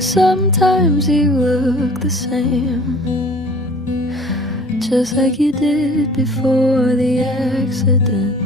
Sometimes you look the same, just like you did before the accident.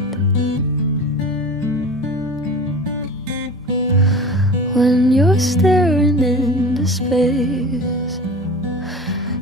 When you're staring into space,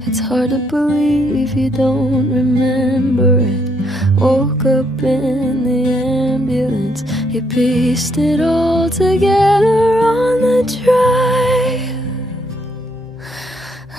it's hard to believe you don't remember it. Woke up in the ambulance, you pieced it all together on the drive.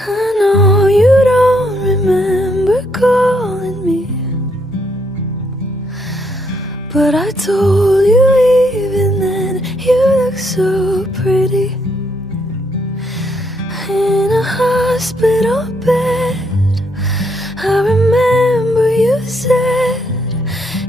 I know you don't remember calling me, but I told you even then you look so pretty in a hospital bed. I remember you said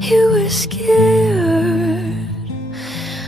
you were scared,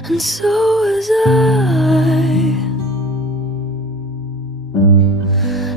and so was I.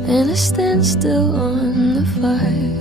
And I stand still on the five.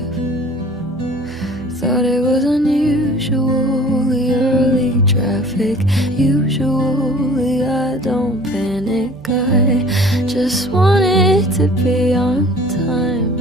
Thought it was unusually early traffic. Usually I don't panic. I just wanted to be on time.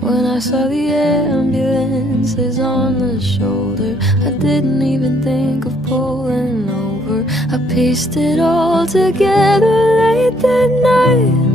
When I saw the ambulances on the shoulder, I didn't even think of pulling over. I pieced it all together late that night.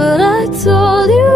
But I told you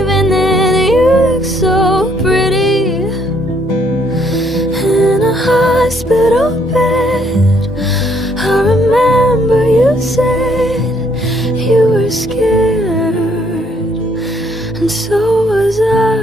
even then you look so pretty in a hospital bed. I remember you said you were scared, and so was I.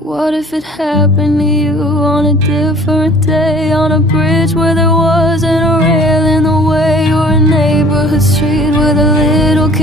What if it happened to you on a different day On a bridge where there wasn't a rail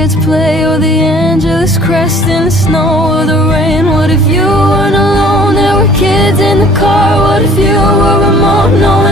kids play Or the Angeles crest in the snow Or the rain. What if you weren't alone? There were kids in the car. What if you were remote? No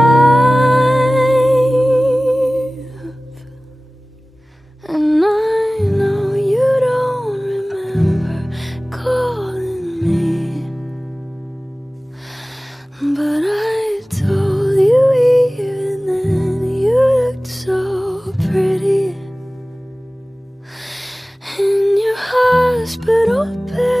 hospital bed.